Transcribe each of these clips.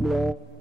Yeah.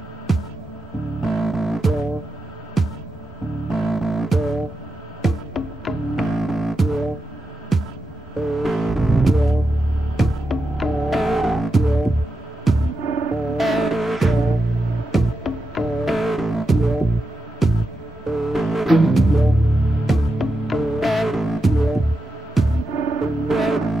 Where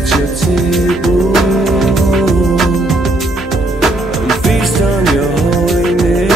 at your table and feast on your holiness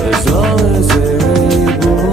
as long as they're able.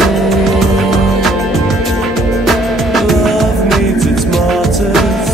Love needs its martyrs,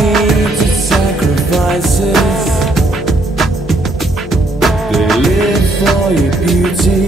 needs its sacrifices. They live for your beauty.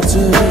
To.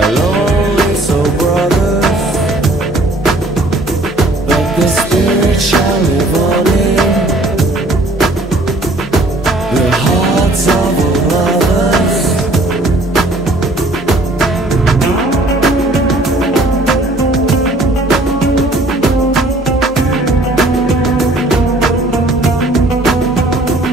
I